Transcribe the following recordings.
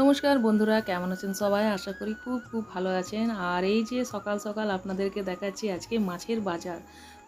নমস্কার বন্ধুরা, কেমন আছেন সবাই? আশা করি খুব খুব ভালো আছেন। আর এই যে সকাল সকাল আপনাদেরকে দেখাচ্ছি আজকে মাছের বাজার।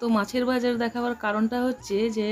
তো মাছের বাজার দেখাবার কারণটা হচ্ছে যে,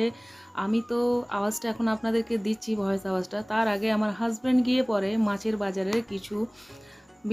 আমি তো আওয়াজটা এখন আপনাদেরকে দিচ্ছি ভয়েস আওয়াজটা। তার আগে আমার হাজব্যান্ড গিয়ে পরে মাছের বাজারের কিছু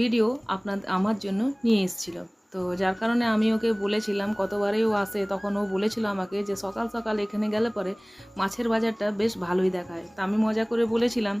ভিডিও আপনার আমার জন্য নিয়ে এসেছিল। তো যার কারণে আমি ওকে বলেছিলাম, কতবারই ও আসে? তখন ও বলেছিল আমাকে যে, সকাল সকাল এখানে গেলে পরে মাছের বাজারটা বেশ ভালোই দেখায়। তা আমি মজা করে বলেছিলাম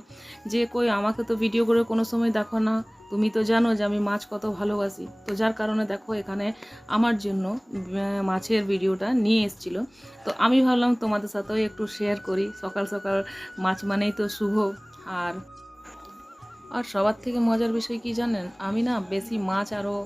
যে, কই, আমাকে তো ভিডিও করে কোনো সময় দেখো না। তুমি তো জানো যে, আমি মাছ কত ভালোবাসি। তো যার কারণে দেখো, এখানে আমার জন্য মাছের ভিডিওটা নিয়ে এসেছিল। তো আমি ভাবলাম তোমাদের সাথেও একটু শেয়ার করি। সকাল সকাল মাছ মানেই তো শুভ। আর আর সবার থেকে মজার বিষয় কি জানেন? আমি না বেশি মাছ আরও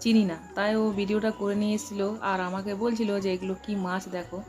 চিনি না। তাই ও ভিডিওটা করে নিয়ে এসেছিল আর আমাকে বলছিল যে এগুলো কি মাছ দেখো।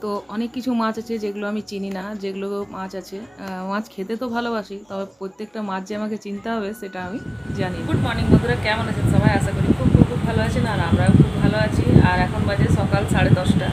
তো অনেক কিছু মাছ আছে যেগুলো আমি চিনি না, যেগুলো মাছ আছে। মাছ খেতে তো ভালোবাসি, তবে প্রত্যেকটা মাছ যে আমাকে চিনতে হবে সেটা আমি জানি গুড মর্নিং বন্ধুরা, কেমন আছেন সবাই? আশা করি খুব খুব খুব ভালো আছেন আর আমরাও খুব ভালো আছি। আর এখন বাজে সকাল সাড়ে দশটা।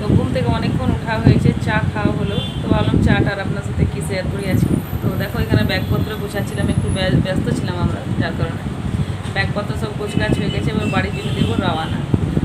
তো ঘুম থেকে অনেকক্ষণ উঠা হয়েছে, চা খাওয়া হলো। তো ভাবলাম চাটা আর আপনার সাথে কি শেয়ার করি আজকে। তো দেখো, এখানে ব্যাগপত্র গোছাচ্ছিলাম, একটু ব্য- ব্যস্ত ছিলাম আমরা, যার কারণে। ব্যাগপত্র সব গোছগাছ হয়ে গেছে, এবার বাড়ির জন্য দেবো রওয়ানা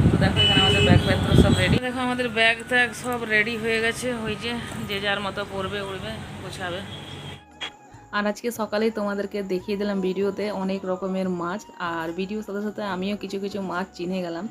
তো দেখো এখানে আমাদের ব্যাগপত্র সব রেডি দেখো আমাদের ব্যাগ ট্যাগ সব রেডি হয়ে গেছে হয়েছে যে যার মতো পড়বে উড়বে, গোছাবে। আর আজকে সকালেই তোমাদেরকে দেখিয়ে দিলাম ভিডিওতে অনেক রকমের মাছ, আর ভিডিওর সাথে সাথে আমিও কিছু কিছু মাছ চিনে গেলাম।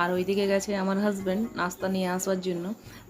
আর ওইদিকে গেছে আমার হাজব্যান্ড নাস্তা নিয়ে আসবার জন্য।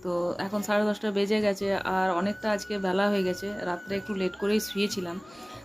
তো এখন সাড়ে দশটা বেজে গেছে, আর অনেকটা আজকে বেলা হয়ে গেছে, রাত্রে একটু লেট করেই শুয়েছিলাম।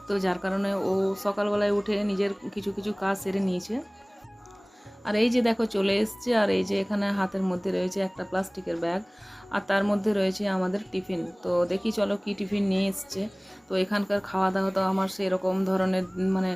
তো যার কারণে ও সকালবেলায় উঠে নিজের কিছু কিছু কাজ সেরে নিয়েছে। আর এই যে দেখো চলে এসছে, আর এই যে এখানে হাতের মধ্যে রয়েছে একটা প্লাস্টিকের ব্যাগ, আর তার মধ্যে রয়েছে আমাদের টিফিন। তো দেখি চলো কি টিফিন নিয়ে এসছে। তো এখানকার খাওয়া দাওয়া তো আমার সেরকম ধরনের মানে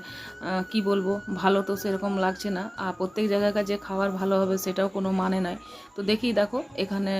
কি বলব, ভালো তো সেরকম লাগছে না। আর প্রত্যেক জায়গাকার যে খাবার ভালো হবে সেটাও কোনো মানে নাই। তো দেখি দেখো এখানে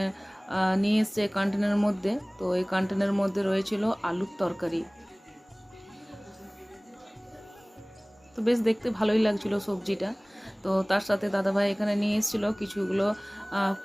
নিয়ে এসছে কন্টেনারের মধ্যে। তো এই কন্টেনারের মধ্যে রয়েছিল আলুর তরকারি। তো বেশ দেখতে ভালোই লাগছিল সবজিটা। তো তার সাথে দাদাভাই এখানে নিয়ে এসেছিল কিছুগুলো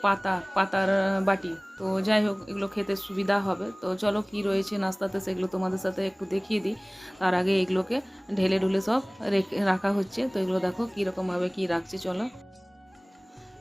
পাতা, পাতার বাটি। তো যাই হোক, এগুলো খেতে সুবিধা হবে। তো চলো কি রয়েছে নাস্তাতে সেগুলো তোমাদের সাথে একটু দেখিয়ে দিই। তার আগে এগুলোকে ঢেলে ঢুলে সব রেখে হচ্ছে। তো এগুলো দেখো কীরকমভাবে কী রাখছে, চলো।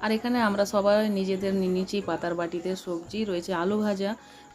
আর এখানে আমরা সবাই নিজেদের নিয়ে নিয়েছি পাতার বাটিতে সবজি রয়েছে আলু ভাজা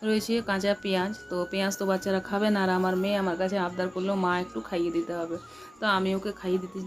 রয়েছে কাঁচা পেঁয়াজ। তো পেঁয়াজ তো বাচ্চারা খাবে না আর আমার মেয়ে আমার কাছে আবদার করল মা একটু খাইয়ে দিতে হবে। তো আমি ওকে খাইয়ে দিতে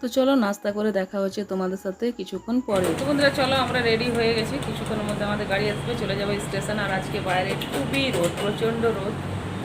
তো চলো নাস্তা করে দেখা হচ্ছে তোমাদের সাথে কিছুক্ষণ পরে। তো বন্ধুরা চলো আমরা রেডি হয়ে গেছি। কিছুক্ষণের মধ্যে আমাদের গাড়ি আসবে চলে যাব স্টেশন আর আজকে বাইরে খুবই রোদ প্রচণ্ড রোদ।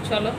চলো।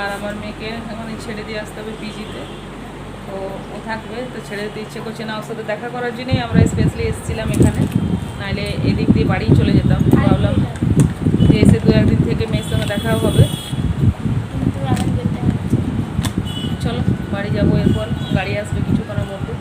আর আমার মেয়েকে এখন ছেড়ে দিয়ে আসতে হবে পিজিতে। তো ও থাকবে তো ছেড়ে দিতে ইচ্ছে করছে না ওর সাথে দেখা করার জন্যই আমরা স্পেশালি এসেছিলাম এখানে। নাহলে এদিক দিয়ে বাড়ি চলে যেতাম। ভাবলাম যে এসে দু একদিন থেকে মেয়ের সঙ্গে দেখাও হবে। চলো বাড়ি যাব এরপর। গাড়ি আসবে কিছুক্ষণের মধ্যে।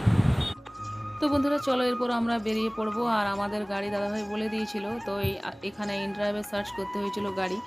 তো বন্ধুরা চলো এরপর আমরা বেরিয়ে পড়ব। আর আমাদের গাড়ি দাদাভাই বলে দিয়েছিল তো এই এখানে ইনড্রাইভে সার্চ করতে হয়েছিল গাড়ি।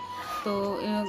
তো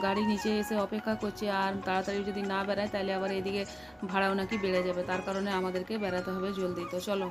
গাড়ি নিচে এসে অপেক্ষা করছে আর তাড়াতাড়ি যদি না বেড়ায় তাহলে আবার এদিকে ভাড়াও নাকি বেড়ে যাবে। তার কারণে আমাদেরকে বেড়াতে হবে জলদি। তো চলো।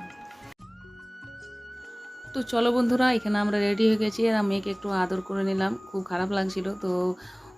তো চলো বন্ধুরা, এখানে আমরা রেডি হয়ে গেছি আর মেয়েকে একটু আদর করে নিলাম। খুব খারাপ লাগছিল। তো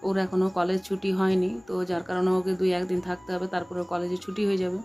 ওর এখনও কলেজ ছুটি হয়নি, তো যার কারণে ওকে দুই একদিন থাকতে হবে, তারপরে কলেজে ছুটি হয়ে যাবে।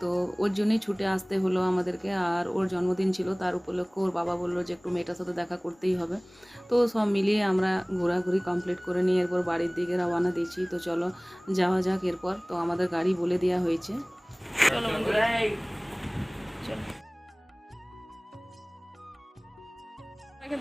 তো ওর জন্যই ছুটে আসতে হলো আমাদেরকে, আর ওর জন্মদিন ছিল, তার উপলক্ষে ওর বাবা বলল যে একটু মেয়েটার সাথে দেখা করতেই হবে। তো সব মিলিয়ে আমরা ঘোরাঘুরি কমপ্লিট করে নিয়ে এরপর বাড়ির দিকে রওনা দিয়েছি। তো চলো, যাওয়া যাক এরপর। তো আমাদের গাড়ি বলে দেওয়া হয়েছে। চলো।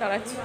দাঁড়াচ্ছি।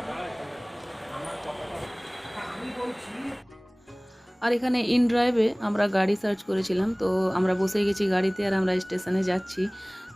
আর এখানে ইন ড্রাইভে আমরা গাড়ি সার্চ করেছিলাম তো আমরা বসে গেছি গাড়িতে আর আমরা স্টেশনে যাচ্ছি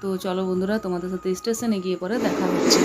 তো চলো বন্ধুরা তোমাদের সাথে স্টেশনে গিয়ে পরে দেখা হচ্ছে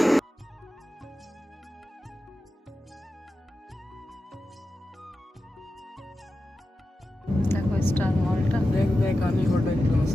দেখো স্টার মলটা देख देख आनी होटल क्रॉस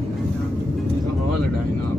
का हवा लड़ा है ना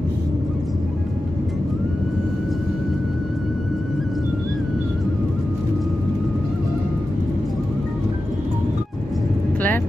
ফ্ল্যাট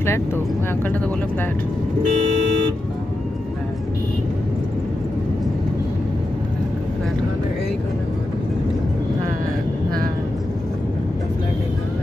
ফ্ল্যাট তো ওই আঙ্কালটা তো বলল ফ্ল্যাট ফ্ল্যাট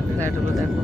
ফ্ল্যাটগুলো দেখো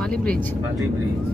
মালি ব্রিজ। বালি ব্রিজ।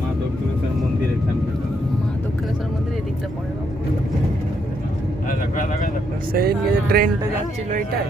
মা দক্ষিণেশ্বর মন্দির এখানকার মা দক্ষিণেশ্বর মন্দির এদিকটা পড়ে বাবু। দেখা সেই ট্রেনটা যাচ্ছিল এইটাই।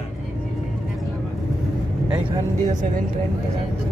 এইখান দিয়ে সেদিন ট্রেনটা যাচ্ছে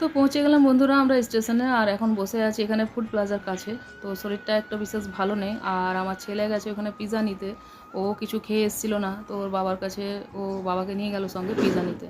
তো পৌঁছে গেলাম বন্ধুরা আমরা স্টেশনে, আর এখন বসে আছি এখানে ফুড প্লাজার কাছে। তো শরীরটা একটা বিশেষ ভালো নেই, আর আমার ছেলে গেছে ওখানে পিজা নিতে। ও কিছু খেয়ে এসেছিল না, তো ওর বাবার কাছে, ও বাবাকে নিয়ে গেল সঙ্গে পিজা নিতে।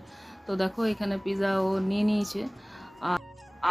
তো দেখো এখানে পিৎজা ও নিয়ে নিয়েছে।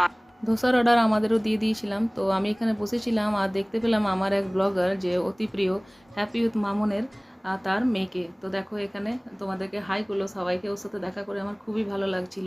আর ধোসার অর্ডার আমাদেরও দিয়ে দিয়েছিলাম। তো আমি এখানে বসেছিলাম, আর দেখতে পেলাম আমার এক ব্লগার যে অতি প্রিয় হ্যাপি উইথ মামুনের আহ, তার মেয়েকে। তো দেখো এখানে তোমাদেরকে হাই করল সবাইকে। ওর সাথে দেখা করে আমার খুবই ভালো লাগছিল।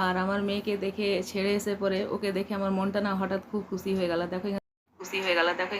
আর আমার মেয়েকে দেখে ছেড়ে এসে পরে ওকে দেখে আমার মনটা না হঠাৎ খুব খুশি হয়ে গেল। দেখো খুশি হয়ে গেল। দেখো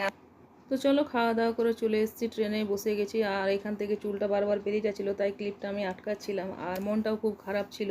তো চলো খাওয়া দাওয়া করে চলে এসেছি। ট্রেনে বসে গেছি আর এখান থেকে চুলটা বারবার বেরিয়ে যাচ্ছিল তাই ক্লিপটা আমি আটকাচ্ছিলাম। আর মনটাও খুব খারাপ ছিল।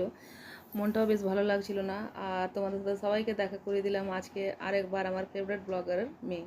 মনটাও বেশ ভালো লাগছিল না। আর তোমাদের সাথে সবাইকে দেখা করে দিলাম আজকে আরেকবার আমার ফেভারিট ব্লগারের মেয়ে।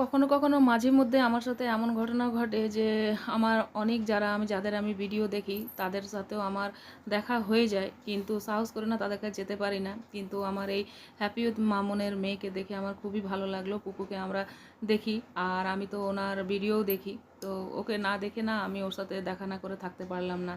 কখনো কখনো মাঝে মধ্যে আমার সাথে এমন ঘটনা ঘটে যে আমার অনেক যারা আমি, যাদের আমি ভিডিও দেখি, তাদের সাথেও আমার দেখা হয়ে যায়। কিন্তু সাহস করে না তাদের কাছে যেতে পারি না। কিন্তু আমার এই হ্যাপি মামুনের মেয়েকে দেখে আমার খুবই ভালো লাগল। পুকুকে আমরা দেখি আর আমি তো ওনার ভিডিও দেখি। তো ওকে না দেখে না আমি ওর সাথে দেখা না করে থাকতে পারলাম না।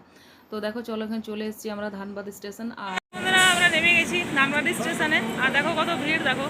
তো দেখো, চলো এখানে চলে এসেছি আমরা ধানবাদ স্টেশন আর আমরা নেমে গেছি ধানবাদ স্টেশনে। আর দেখো কত ভিড়, দেখো।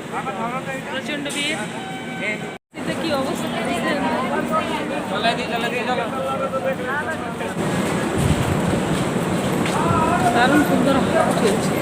প্রচণ্ড ভিড়। দারুণ সুন্দর উঠেছে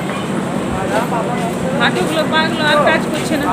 হাঁটুগুলো পাগুলো আর কাজ করছে না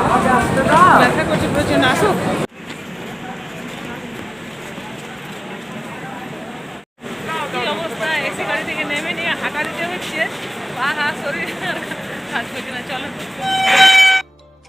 ব্যথা করছে প্রয়োজন আসুক কি অবস্থা এসি গাড়ি থেকে নেমে নিয়ে হাঁটা দিতে হচ্ছে পা হাত শরীর আর কাজ করছে না চলো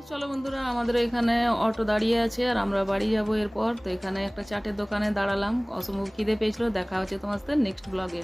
চলো বন্ধুরা, আমাদের এখানে অটো দাঁড়িয়ে আছে আর আমরা বাড়ি যাব এরপর। তো এখানে একটা চাটের দোকানে দাঁড়ালাম। অসম্ভব খিদে পেয়েছিল, দেখা হচ্ছে তোমার সাথে নেক্সট ব্লগে